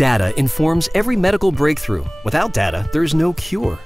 Data informs every medical breakthrough. Without data, there's no cure.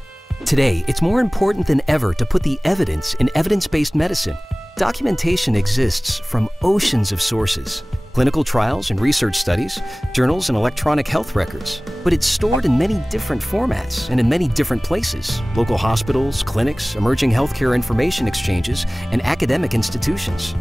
Today, it's more important than ever to put the evidence in evidence-based medicine. Documentation exists from oceans of sources. Clinical trials and research studies, journals and electronic health records. But it's stored in many different formats and in many different places. Local hospitals, clinics, emerging healthcare information exchanges, and academic institutions.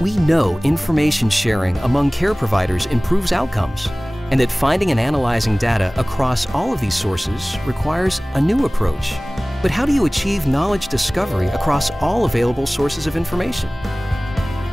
We know information sharing among care providers improves outcomes, and that finding and analyzing data across all of these sources requires a new approach. But how do you achieve knowledge discovery across all available sources of information?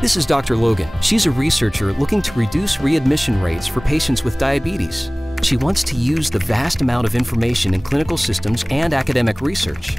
This is Dr. Logan. She's a researcher looking to reduce readmission rates for patients with diabetes. She wants to use the vast amount of information in clinical systems and academic research.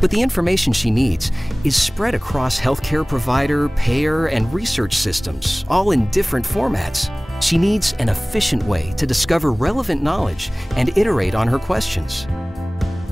But the information she needs is spread across healthcare provider, payer, and research systems, all in different formats. She needs an efficient way to discover relevant knowledge and iterate on her questions.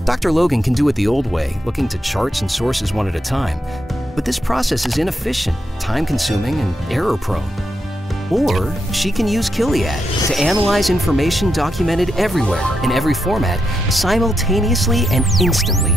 Dr. Logan can do it the old way, looking to charts and sources one at a time, but this process is inefficient, time-consuming, and error-prone. Or she can use Chiliad to analyze information documented everywhere in every format simultaneously and instantly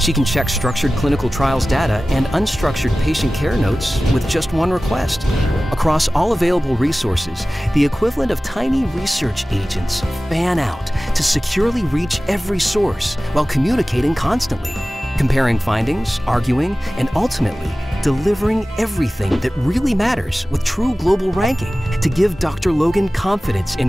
she can check structured clinical trials data and unstructured patient care notes with just one request. Across all available resources, the equivalent of tiny research agents fan out to securely reach every source while communicating constantly, comparing findings, arguing, and ultimately delivering everything that really matters with true global ranking to give Dr. Logan confidence in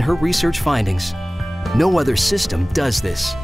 her research findings. No other system does this.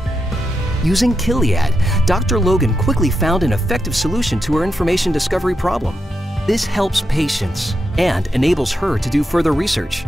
Using Chiliad, Dr. Logan quickly found an effective solution to her information discovery problem. This helps patients and enables her to do further research.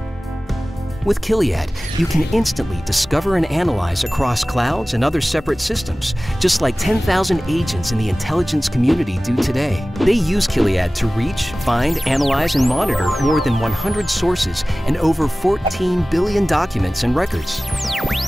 With Chiliad, you can instantly discover and analyze across clouds and other separate systems, just like 10,000 agents in the intelligence community do today. They use Chiliad to reach, find, analyze, and monitor more than 100 sources and over 14 billion documents and records.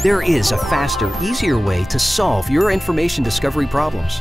There is a faster, easier way to solve your information discovery problems.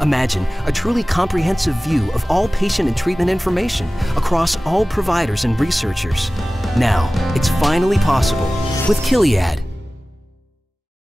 Imagine a truly comprehensive view of all patient and treatment information across all providers and researchers. Now, it's finally possible with Chiliad.